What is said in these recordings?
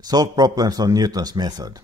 Solve problems on Newton's method.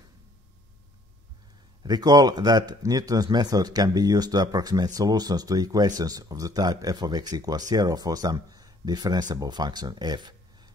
Recall that Newton's method can be used to approximate solutions to equations of the type f of x equals 0 for some differentiable function f.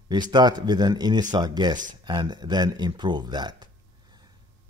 We start with an initial guess and then improve that.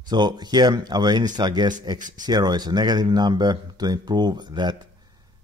So here our initial guess x0 is a negative number. To improve that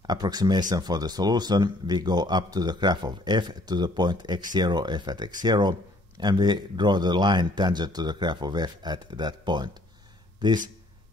approximation for the solution, we go up to the graph of f to the point x0, f at x0, and we draw the line tangent to the graph of f at that point. This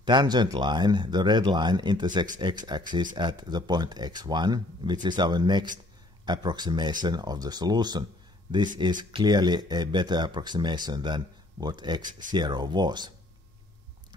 tangent line, the red line, intersects x-axis at the point x1, which is our next approximation of the solution. This is clearly a better approximation than what x0 was.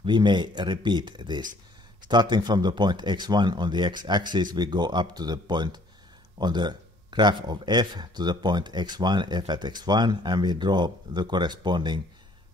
We may repeat this. Starting from the point x1 on the x-axis, we go up to the point on the graph of f to the point x1, f at x1, and we draw the corresponding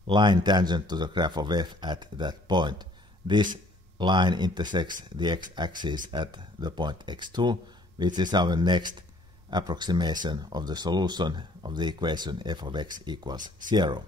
line tangent to the graph of f at that point. This line intersects the x-axis at the point x2, which is our next approximation of the solution of the equation f of x equals 0.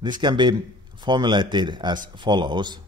This can be formulated as follows.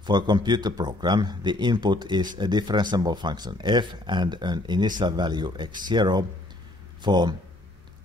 For a computer program, the input is a differentiable function f and an initial value x0 for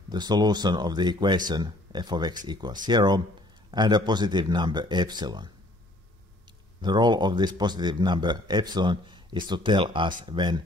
the solution of the equation f of x equals 0 and a positive number epsilon. The role of this positive number epsilon is to tell us when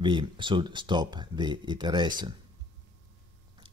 we should stop the iteration.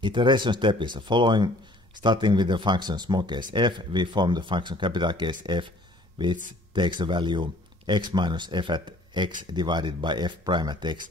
Iteration step is the following. Starting with the function small case f, we form the function capital case f, which takes the value x minus f at x divided by f prime at x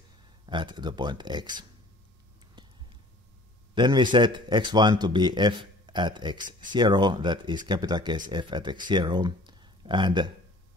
at the point x. Then we set x1 to be f at x0, that is capital case f at x0, and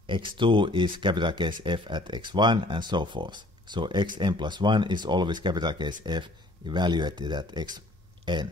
x2 is capital case f at x1, and so forth. So xn plus 1 is always capital case f evaluated at xn.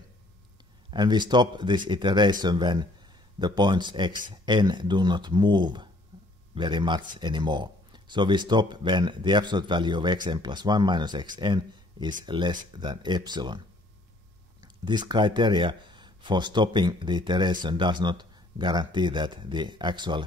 And we stop this iteration when the points xn do not move very much anymore. So we stop when the absolute value of xn plus 1 minus xn is less than epsilon. This criteria for stopping the iteration does not guarantee that the actual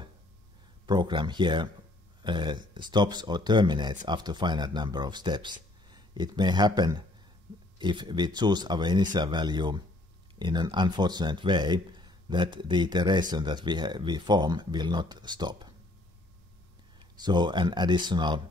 program here uh, stops or terminates after finite number of steps. It may happen if we choose our initial value in an unfortunate way that the iteration that we, we form will not stop. So an additional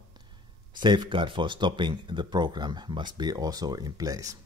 safeguard for stopping the program must be also in place.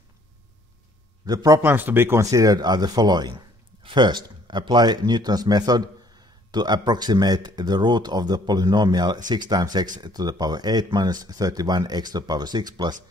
The problems to be considered are the following. First, apply Newton's method to approximate the root of the polynomial 6 times x to the power 8 minus 31x to the power 6 plus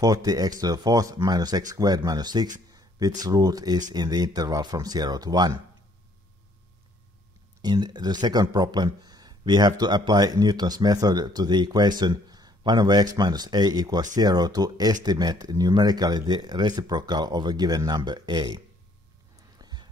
40x to the fourth minus x squared minus 6, which root is in the interval from 0 to 1. In the second problem, we have to apply Newton's method to the equation 1 over x minus a equals 0 to estimate numerically the reciprocal of a given number a.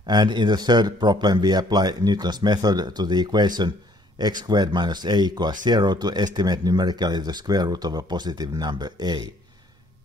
And in the third problem, we apply Newton's method to the equation x squared minus a equals 0 to estimate numerically the square root of a positive number a.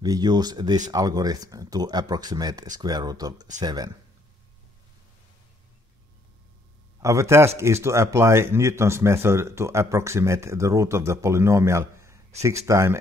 We use this algorithm to approximate square root of 7. Our task is to apply Newton's method to approximate the root of the polynomial 6 time,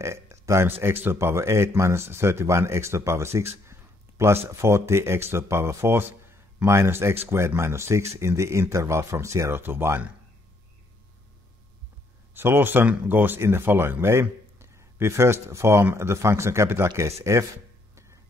times x to the power 8 minus 31x to the power 6 plus 40x to the power 4 minus x squared minus 6 in the interval from 0 to 1. Solution goes in the following way. We first form the function capital case f,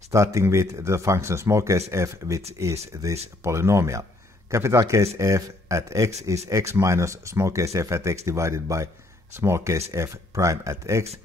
starting with the function small case f, which is this polynomial. Capital case f at x is x minus small case f at x divided by small case f prime at x.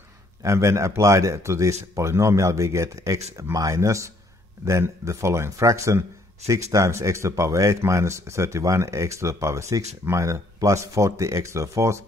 And when applied to this polynomial, we get x minus, then the following fraction, 6 times x to the power 8 minus 31 x to the power 6 minus plus 40 x to the fourth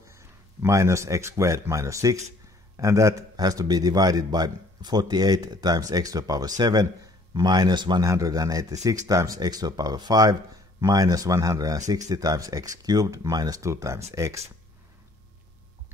minus x squared minus 6. And that has to be divided by 48 times x to the power 7 minus 186 times x to the power 5 minus 160 times x cubed minus 2 times x.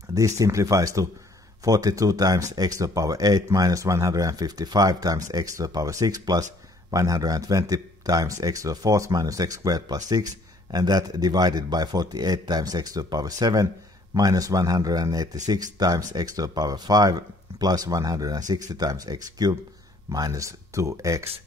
This simplifies to 42 times x to the power 8 minus 155 times x to the power 6 plus 120 times x to the fourth minus x squared plus 6 and that divided by 48 times x to the power 7 minus 186 times x to the power 5 plus 160 times x cubed minus 2x.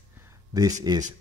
This is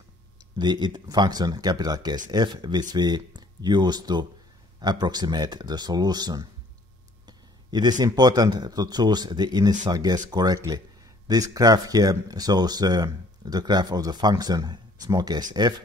the function capital case f which we use to approximate the solution. It is important to choose the initial guess correctly. This graph here shows uh, the graph of the function small case f,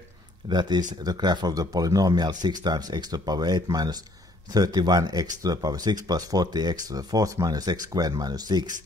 that is the graph of the polynomial 6 times x to the power 8 minus 31x to the power 6 plus 40x to the fourth minus x squared minus 6.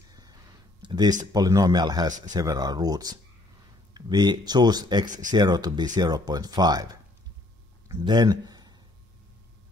This polynomial has several roots. We choose x0 to be 0.5. Then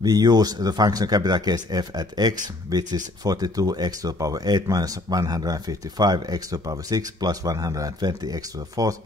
we use the function capital case f at x, which is 42x to the power 8 minus 155x to the power 6 plus 120x to the fourth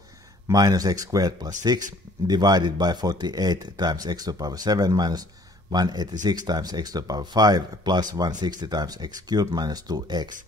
minus x squared plus 6 divided by 48 times x to the power 7 minus 186 times x to the power 5 plus 160 times x cubed minus 2x.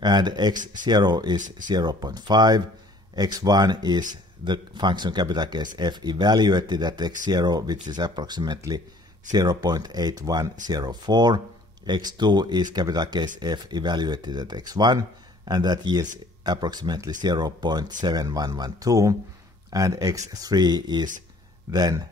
And x0 is 0.5, x1 is the function capital case f evaluated at x0, which is approximately 0.8104. x2 is capital case f evaluated at x1, and that yields approximately 0.7112, and x3 is then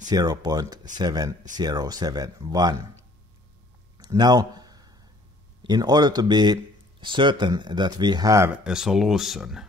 0.7071. Now, in order to be certain that we have a solution,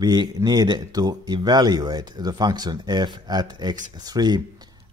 we need to evaluate the function f at x3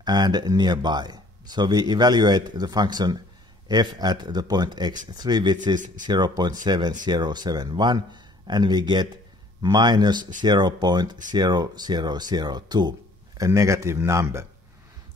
and nearby. So we evaluate the function f at the point x3, which is 0.7071, and we get minus 0.0002, a negative number.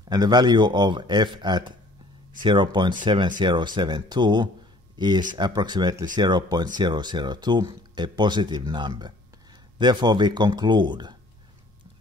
And the value of f at 0.7072 is approximately 0.002, a positive number. Therefore, we conclude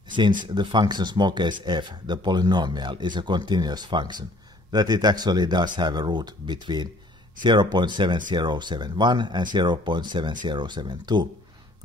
since the function small case f, the polynomial, is a continuous function, that it actually does have a root between 0.7071 and 0.7072.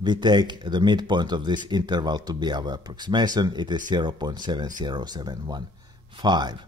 We take the midpoint of this interval to be our approximation, it is 0.70715.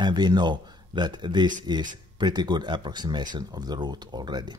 And we know that this is pretty good approximation of the root already.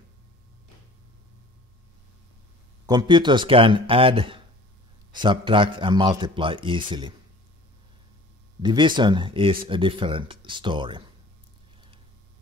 Computers can add subtract and multiply easily. Division is a different story.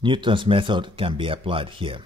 Newton's method can be applied here.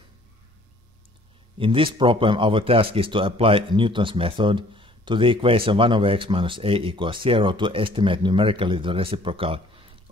In this problem, our task is to apply Newton's method to the equation 1 over x minus a equals 0 to estimate numerically the reciprocal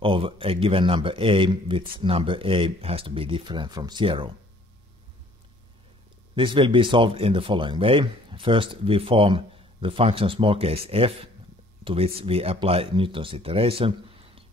of a given number a, which number a has to be different from 0. This will be solved in the following way. First, we form the function small case f, to which we apply Newton's iteration.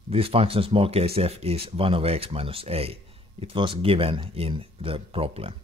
This function small case f is 1 over x minus a. It was given in the problem.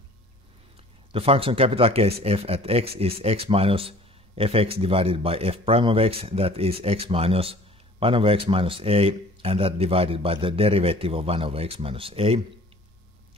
The function capital case f at x is x minus fx divided by f prime of x, that is x minus 1 over x minus a, and that divided by the derivative of 1 over x minus a,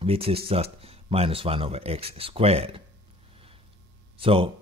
which is just minus 1 over x squared. So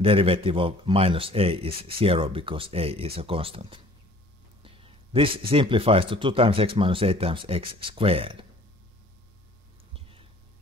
derivative of minus a is 0 because a is a constant. This simplifies to 2 times x minus a times x squared.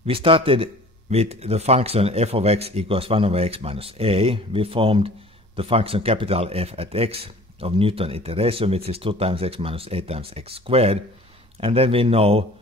We started with the function f of x equals 1 over x minus a. We formed the function capital F at x of Newton iteration, which is 2 times x minus a times x squared. And then we know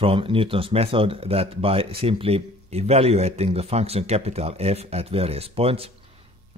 from Newton's method that by simply evaluating the function capital F at various points,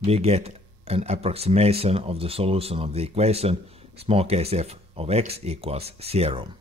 we get an approximation of the solution of the equation small case f of x equals 0.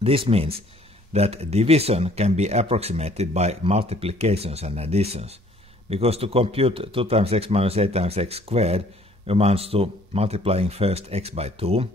This means that division can be approximated by multiplications and additions, because to compute 2 times x minus a times x squared amounts to multiplying first x by 2,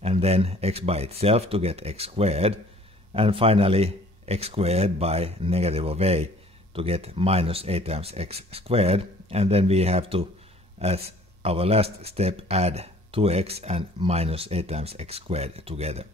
and then x by itself to get x squared, and finally x squared by negative of a to get minus a times x squared, and then we have to, as our last step, add 2x and minus a times x squared together.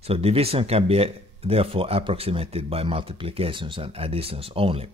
So division can be therefore approximated by multiplications and additions only,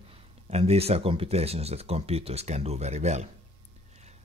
and these are computations that computers can do very well.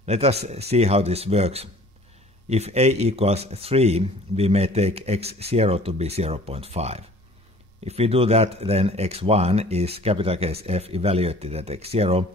Let us see how this works. If a equals 3, we may take x0 to be 0.5. If we do that, then x1 is capital case F evaluated at x0,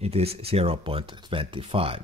it is 0.25.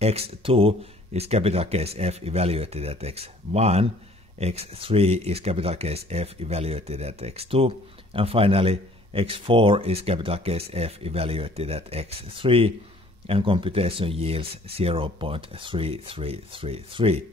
x2 is capital case F evaluated at x1, x3 is capital case F evaluated at x2, and finally x4 is capital case F evaluated at x3, and computation yields 0.3333,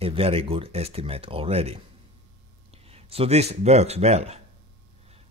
a very good estimate already. So this works well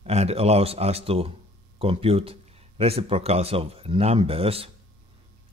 and allows us to compute reciprocals of numbers,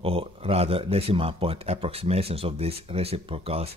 or rather decimal point approximations of these reciprocals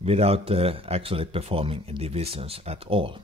without uh, actually performing divisions at all.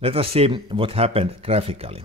Let us see what happened graphically.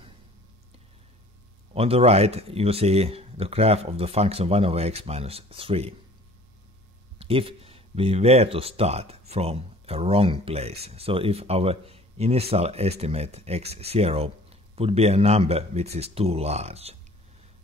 On the right, you see the graph of the function 1 over x minus 3. If we were to start from a wrong place, so if our initial estimate x0 would be a number which is too large,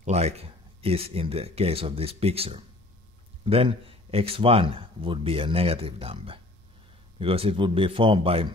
like is in the case of this picture, then x1 would be a negative number, because it would be formed by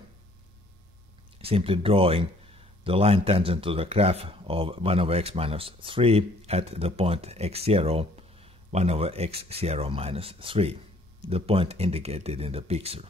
simply drawing the line tangent to the graph of 1 over x minus 3 at the point x0, 1 over x0 minus 3, the point indicated in the picture.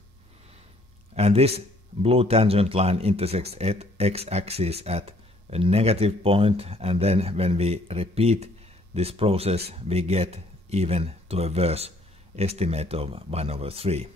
And this blue tangent line intersects at x-axis at a negative point, and then when we repeat this process, we get even to a worse estimate of 1 over 3.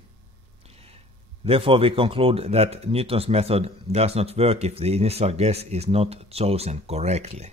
Therefore, we conclude that Newton's method does not work if the initial guess is not chosen correctly.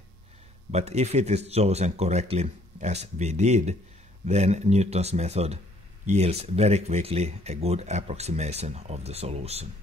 But if it is chosen correctly, as we did, then Newton's method yields very quickly a good approximation of the solution.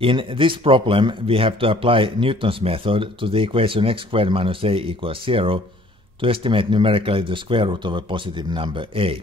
In this problem, we have to apply Newton's method to the equation x squared minus a equals 0 to estimate numerically the square root of a positive number a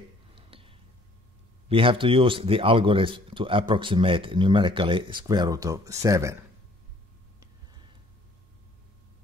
we have to use the algorithm to approximate numerically square root of 7.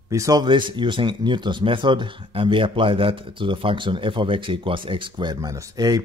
We solve this using Newton's method and we apply that to the function f of x equals x squared minus a.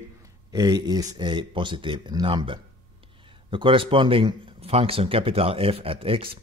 a is a positive number. The corresponding function capital F at x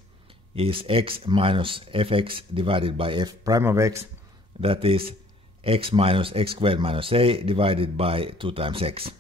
is x minus fx divided by f prime of x, that is x minus x squared minus a divided by 2 times x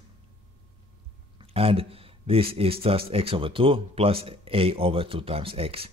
and this is just x over 2 plus a over 2 times x.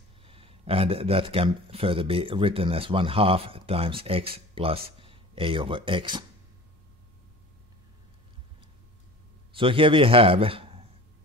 And that can further be written as 1 half times x plus a over x. So here we have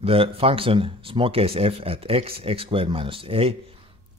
the function small case f at x, x squared minus a,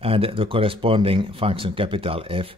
and the corresponding function capital F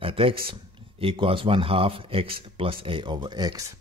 at x equals 1 half x plus a over x.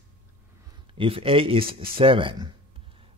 If a is 7,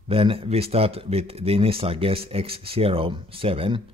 then we start with the initial guess x0, 7.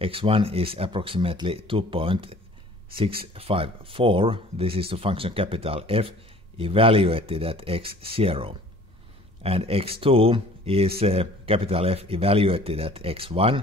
x1 is approximately 2.654. This is the function capital F evaluated at x0. And x2 is uh, capital F evaluated at x1.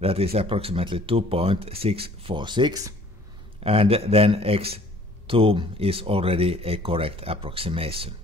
That is approximately 2.646. And then x2 is already a correct approximation.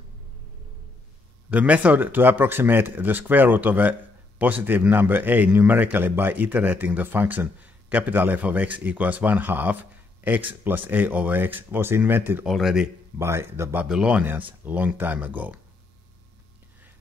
The method to approximate the square root of a positive number a numerically by iterating the function capital F of x equals 1 half x plus a over x was invented already by the Babylonians long time ago.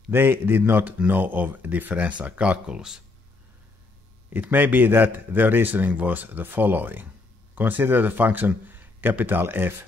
They did not know of differential calculus. It may be that their reasoning was the following. Consider the function capital F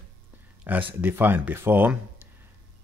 as defined before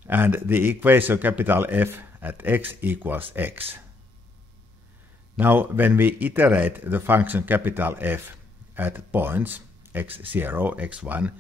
and the equation capital F at x equals x. Now, when we iterate the function capital F at points x0, x1,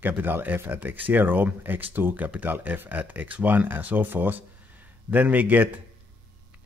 capital F at x0, x2, capital F at x1, and so forth, then we get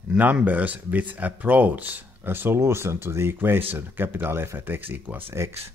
numbers which approach a solution to the equation capital F at x equals x.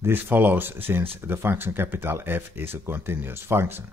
This follows since the function capital F is a continuous function.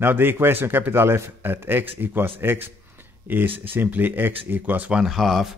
Now the equation capital F at x equals x is simply x equals 1 half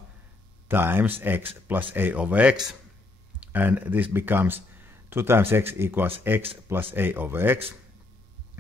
times x plus a over x. and this becomes 2 times x equals x plus a over x.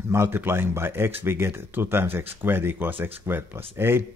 Multiplying by x, we get 2 times x squared equals x squared plus a.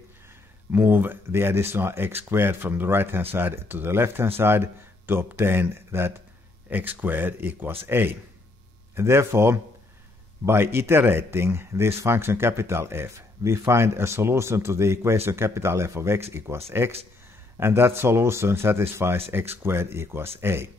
Move the additional x squared from the right hand side to the left hand side to obtain that x squared equals a. And therefore, by iterating this function capital F, we find a solution to the equation capital F of x equals x, and that solution satisfies x squared equals a.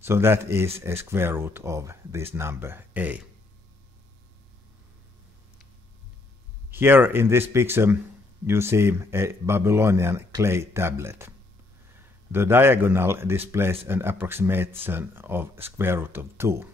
So that is a square root of this number a. Here in this picture you see a Babylonian clay tablet. The diagonal displays an approximation of square root of 2.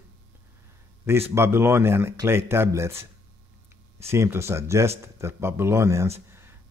These Babylonian clay tablets seem to suggest that Babylonians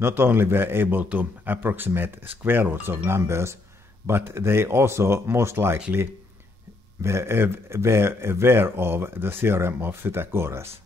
not only were able to approximate square roots of numbers, but they also most likely were, aware of the theorem of Pythagoras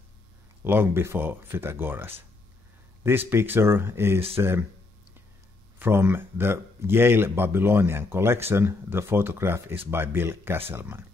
long before Pythagoras. This picture is um, from the Yale Babylonian collection. The photograph is by Bill Casselman.